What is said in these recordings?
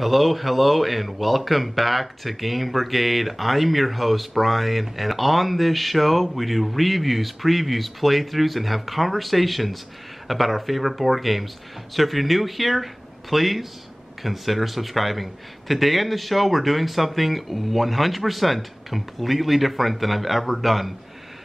Hello, hello, and welcome back to Game Brigade. I'm your host, Brian, and on this show, we do reviews, previews, playthroughs, and have conversations about our favorite board games. So if you're new here, please consider subscribing. Today on the show, we're doing something 100% completely different than I've ever done.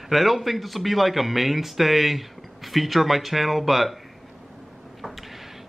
And I don't think this will be like a mainstay feature of my channel, but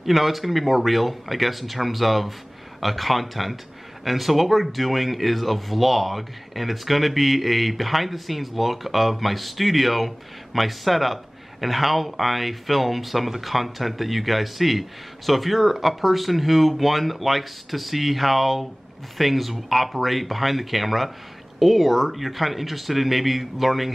you know, it's gonna be more real, I guess, in terms of uh, content. And so what we're doing is a vlog and it's gonna be a behind the scenes look of my studio, my setup, and how I film some of the content that you guys see. So if you're a person who, one, likes to see how things operate behind the camera, or you're kind of interested in maybe learning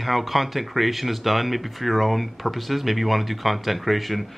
how content creation is done, maybe for your own purposes, maybe you want to do content creation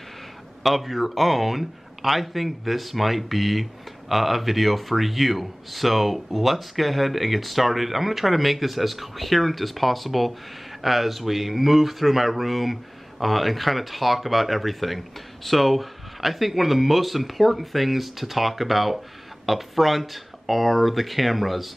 of your own, I think this might be uh, a video for you. So let's go ahead and get started. I'm gonna try to make this as coherent as possible as we move through my room uh, and kind of talk about everything. So I think one of the most important things to talk about up front are the cameras.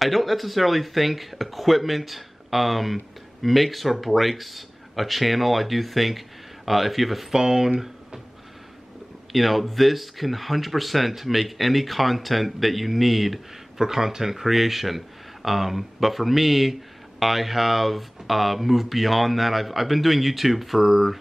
I don't necessarily think equipment um, makes or breaks a channel. I do think uh, if you have a phone, you know, this can 100% make any content that you need for content creation. Um, but for me, I have uh, moved beyond that. I've, I've been doing YouTube for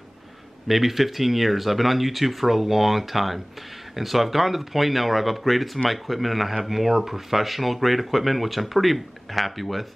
maybe 15 years. I've been on YouTube for a long time. And so I've gotten to the point now where I've upgraded some of my equipment and I have more professional grade equipment, which I'm pretty happy with,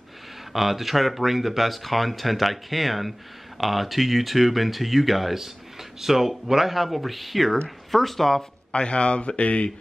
uh, to try to bring the best content I can uh, to YouTube and to you guys. So what I have over here, first off, I have a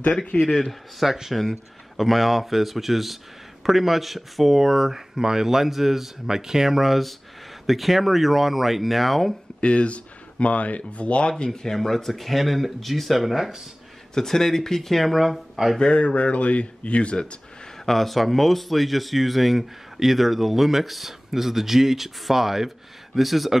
dedicated section of my office, which is pretty much for my lenses, my cameras. The camera you're on right now is my vlogging camera. It's a Canon G7X. It's a 1080p camera. I very rarely use it. Uh, so I'm mostly just using either the Lumix, this is the GH5. This is a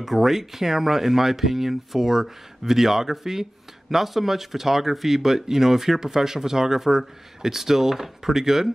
great camera in my opinion for videography. Not so much photography, but you know, if you're a professional photographer, it's still pretty good.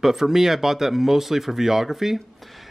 But for me, I bought that mostly for videography.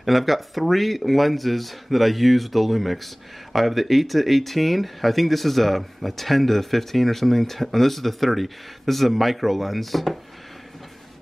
And I've got three lenses that I use with the Lumix. I have the 8 to 18. I think this is a, a 10 to 15 or something. And this is the 30. This is a macro lens.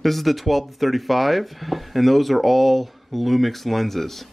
This is the 12 to 35. And those are all Lumix lenses.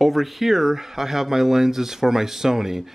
Over here, I have my lenses for my Sony.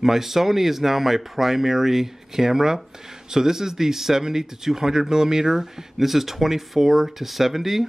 My Sony is now my primary camera. So this is the 70 to 200 millimeter. This is 24 to 70.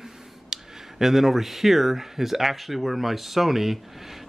And then over here is actually where my Sony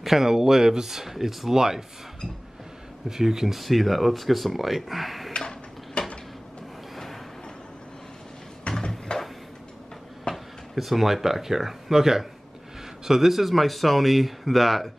kind of lives its life. If you can see that. Let's get some light. Get some light back here. Okay. So this is my Sony that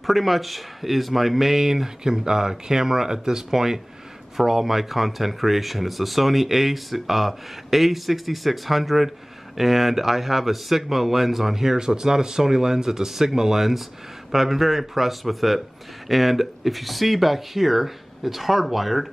pretty much is my main cam uh, camera at this point for all my content creation. It's a Sony A, uh, A6600 and I have a Sigma lens on here so it's not a Sony lens it's a Sigma lens but I've been very impressed with it and if you see back here it's hardwired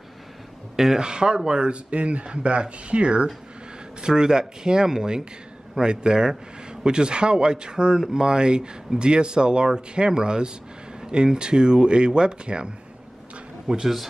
and it hardwires in back here through that cam link right there which is how I turn my DSLR cameras into a webcam which is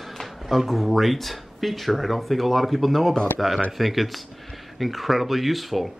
a great feature I don't think a lot of people know about that and I think it's incredibly useful.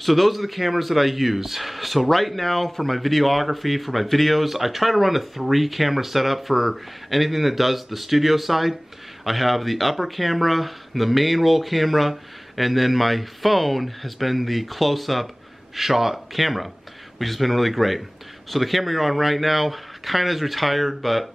So those are the cameras that I use. So right now for my videography, for my videos, I try to run a three camera setup for anything that does the studio side. I have the upper camera, the main roll camera, and then my phone has been the close-up shot camera, which has been really great. So the camera you're on right now kind of is retired, but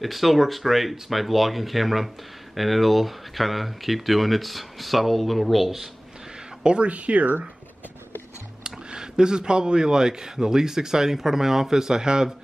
it still works great. It's my vlogging camera and it'll kind of keep doing its subtle little rolls. Over here, this is probably like the least exciting part of my office. I have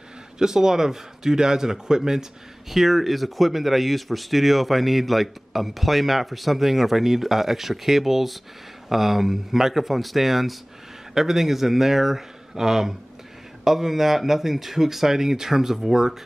just a lot of doodads and equipment. Here is equipment that I use for studio if I need like a play mat for something or if I need uh, extra cables, um, microphone stands. Everything is in there. Um, other than that, nothing too exciting in terms of work.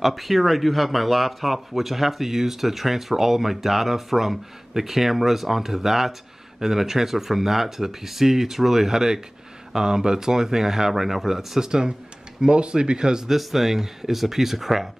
Up here I do have my laptop, which I have to use to transfer all of my data from the cameras onto that. And then I transfer from that to the PC. It's really a headache, um, but it's the only thing I have right now for that system. Mostly because this thing is a piece of crap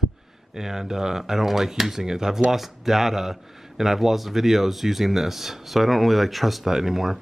and uh, I don't like using it. I've lost data and I've lost videos using this. So I don't really like trust that anymore.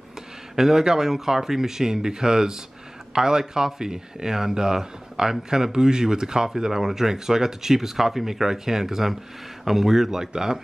And then I've got my own coffee machine because I like coffee and uh, I'm kind of bougie with the coffee that I want to drink. So I got the cheapest coffee maker I can because I'm, I'm weird like that.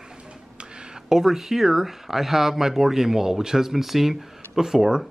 Over here, I have my board game wall, which has been seen before.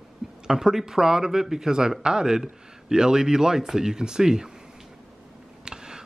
I'm pretty proud of it because I've added the LED lights that you can see.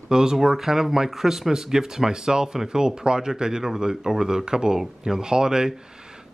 Those were kind of my Christmas gift to myself and a little project I did over the over the couple of, you know, the holiday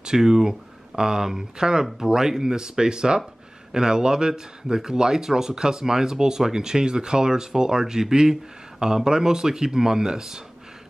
to um, kind of brighten this space up and I love it. The lights are also customizable so I can change the colors full RGB, um, but I mostly keep them on this.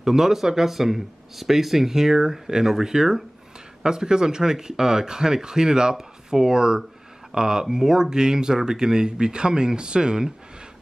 You'll notice I've got some spacing here and over here. That's because I'm trying to uh, kind of clean it up for uh, more games that are beginning to be coming soon.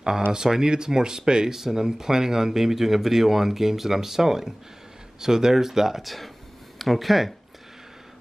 Uh, so I needed some more space and I'm planning on maybe doing a video on games that I'm selling. So there's that. Okay.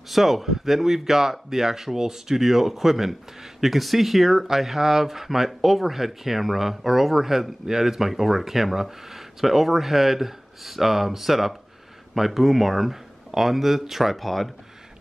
So then we've got the actual studio equipment. You can see here I have my overhead camera or overhead, yeah it is my overhead camera. It's my overhead um, setup, my boom arm on the tripod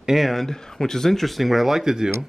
and which is interesting what I like to do,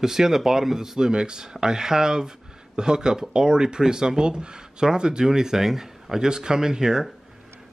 you'll see on the bottom of this Lumix I have the hookup already pre-assembled so I don't have to do anything. I just come in here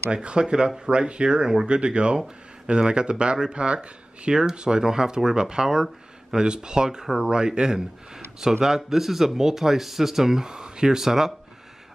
and I click it up right here and we're good to go. And then I got the battery pack here so I don't have to worry about power and I just plug her right in. So that this is a multi-system here setup.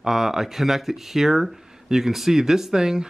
Uh, I connect it here. You can see this thing,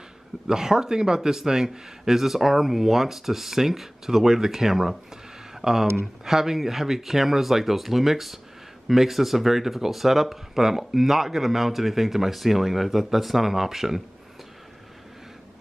the hard thing about this thing is this arm wants to sink to the weight of the camera. Um, having heavy cameras like those Lumix, makes this a very difficult setup, but I'm not gonna mount anything to my ceiling. That, that, that's not an option.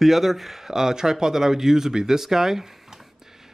The other uh, tripod that I would use would be this guy.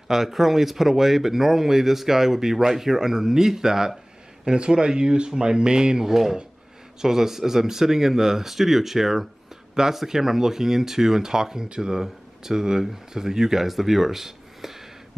Uh, currently it's put away, but normally this guy would be right here underneath that, and it's what I use for my main role. So as, as I'm sitting in the studio chair, that's the camera I'm looking into and talking to the to the to the you guys, the viewers.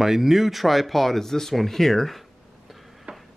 My new tripod is this one here.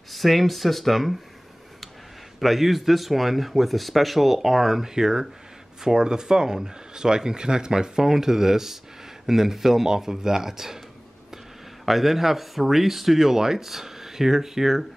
Same system, but I use this one with a special arm here for the phone. So I can connect my phone to this and then film off of that. I then have three studio lights, here, here,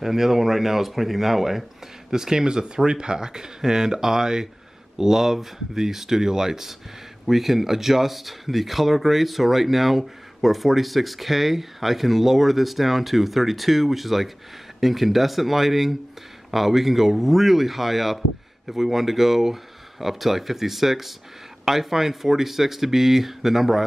and the other one right now is pointing that way. This came as a three pack and I love the studio lights. We can adjust the color grade, so right now we're at 46K. I can lower this down to 32, which is like incandescent lighting. Uh, we can go really high up if we wanted to go up to like 56. I find 46 to be the number I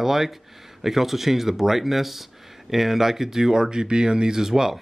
like. I can also change the brightness and I could do RGB on these as well.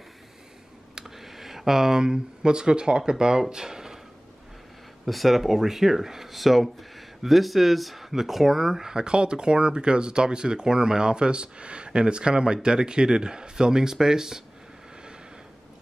Um, let's go talk about the setup over here. So this is the corner. I call it the corner because it's obviously the corner of my office and it's kind of my dedicated filming space.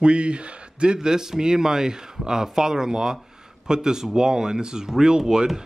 We did this, me and my uh, father-in-law put this wall in. This is real wood,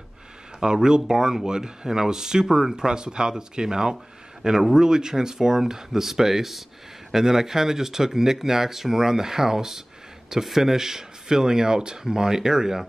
uh, real barn wood, and I was super impressed with how this came out and it really transformed the space. And then I kind of just took knickknacks from around the house to finish filling out my area.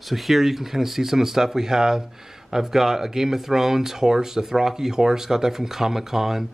So here you can kind of see some of the stuff we have. I've got a Game of Thrones horse, the Throcky horse, got that from Comic-Con.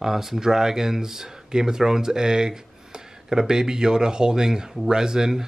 Uh, some dragons, Game of Thrones egg. Got a baby Yoda holding resin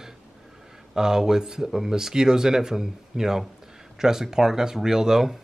uh, with mosquitoes in it from, you know, Jurassic Park. That's real though.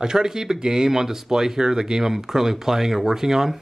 I try to keep a game on display here, the game I'm currently playing or working on.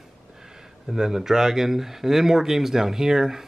And then the dragon, and then more games down here.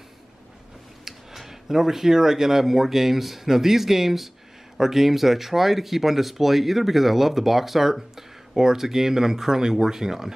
And over here, again, I have more games. Now these games are games that I try to keep on display either because I love the box art or it's a game that I'm currently working on.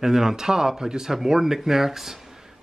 And then on top, I just have more knickknacks,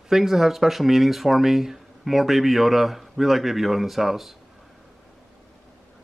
things that have special meanings for me, more Baby Yoda. We like Baby Yoda in this house.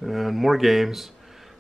And more games.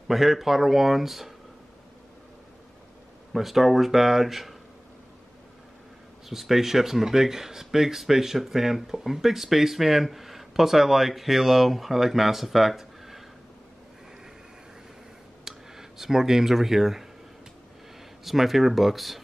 My Harry Potter wands. My Star Wars badge some spaceships. I'm a big, big spaceship fan. I'm a big space fan. Plus I like Halo, I like Mass Effect. Some more games over here. Some of my favorite books.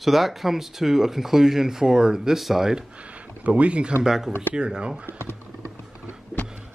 So that comes to a conclusion for this side. But we can come back over here now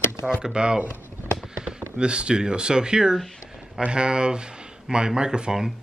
and talk about this studio. So here I have my microphone.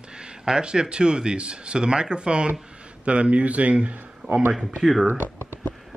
I actually have two of these. So the microphone that I'm using on my computer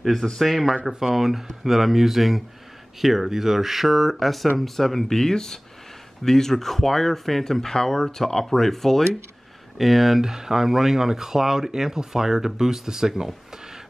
is the same microphone that I'm using here. These are Shure SM7Bs. These require phantom power to operate fully and I'm running on a cloud amplifier to boost the signal.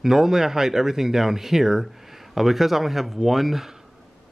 Normally I hide everything down here. Uh, because I only have one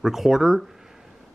recorder,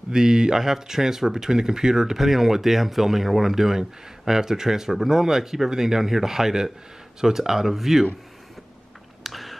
the I have to transfer between the computer depending on what day I'm filming or what I'm doing. I have to transfer. But normally I keep everything down here to hide it so it's out of view.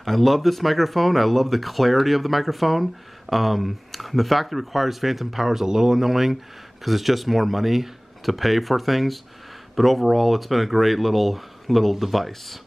I love this microphone. I love the clarity of the microphone. Um, the fact it requires phantom power is a little annoying because it's just more money to pay for things. But overall, it's been a great little little device.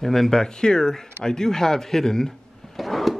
And then back here, I do have hidden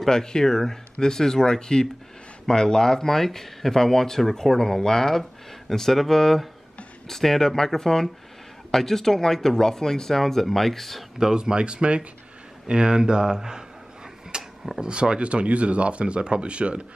back here, this is where I keep my lav mic if I want to record on a lav instead of a stand-up microphone. I just don't like the ruffling sounds that mics, those mics make. And uh, so I just don't use it as often as I probably should.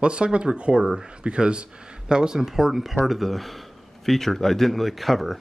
Let's talk about the recorder because that was an important part of the feature that I didn't really cover.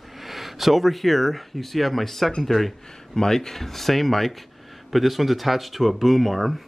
So over here, you see I have my secondary mic, same mic, but this one's attached to a boom arm.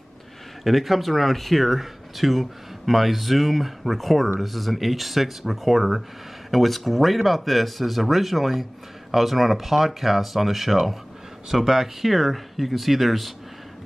And it comes around here to my Zoom recorder. This is an H6 recorder. And what's great about this is originally I was gonna run a podcast on the show. So back here, you can see there's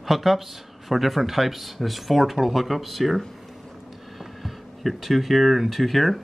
hookups for different types. There's four total hookups here. Here, two here and two here.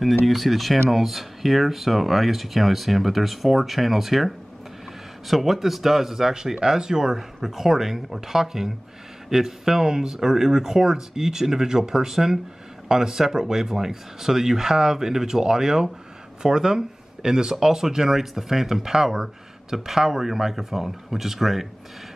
And then you can see the channels here. So I guess you can't really see them, but there's four channels here. So what this does is actually as you're recording or talking, it films or it records each individual person on a separate wavelength so that you have individual audio for them. And this also generates the phantom power to power your microphone, which is great.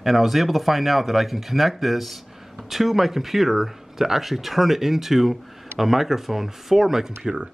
And I was able to find out that I can connect this to my computer to actually turn it into a microphone for my computer,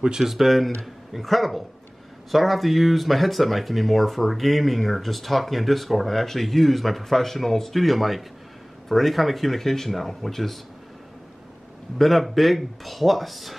which has been incredible. So I don't have to use my headset mic anymore for gaming or just talking on Discord. I actually use my professional studio mic for any kind of communication now, which has been a big plus.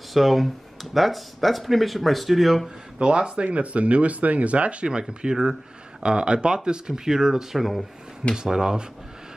So that's that's pretty much my studio. The last thing that's the newest thing is actually my computer. Uh, I bought this computer. Let's turn the this light off.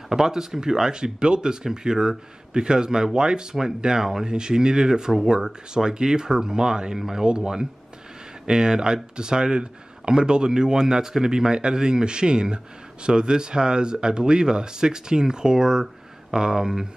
I bought this computer. I actually built this computer because my wife's went down and she needed it for work. So I gave her mine, my old one and I decided I'm gonna build a new one that's gonna be my editing machine. So this has, I believe, a 16 core um,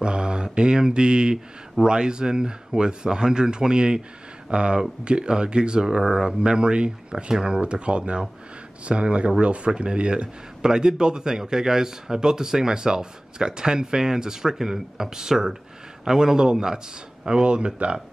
uh, AMD Ryzen with 128 uh, gi uh, gigs of or, uh, memory. I can't remember what they're called now. Sounding like a real freaking idiot. But I did build the thing, okay guys? I built this thing myself. It's got 10 fans. It's freaking absurd. I went a little nuts. I will admit that.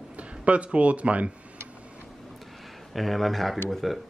But it's cool. It's mine and I'm happy with it.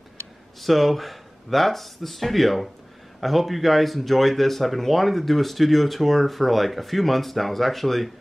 So that's the studio. I hope you guys enjoyed this. I've been wanting to do a studio tour for like a few months now. It's actually,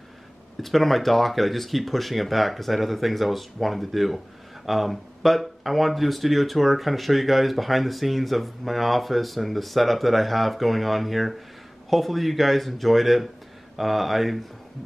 it's been on my docket. I just keep pushing it back because I had other things I was wanting to do. Um, but I wanted to do a studio tour, kind of show you guys behind the scenes of my office and the setup that I have going on here. Hopefully you guys enjoyed it. Uh, I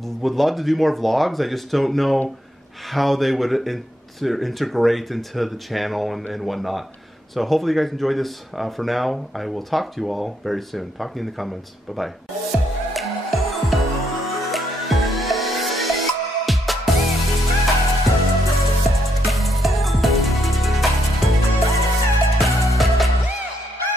would love to do more vlogs. I just don't know how they would integrate into the channel and, and whatnot. So hopefully you guys enjoyed this uh, for now. I will talk to you all very soon. Talk to you in the comments. Bye-bye.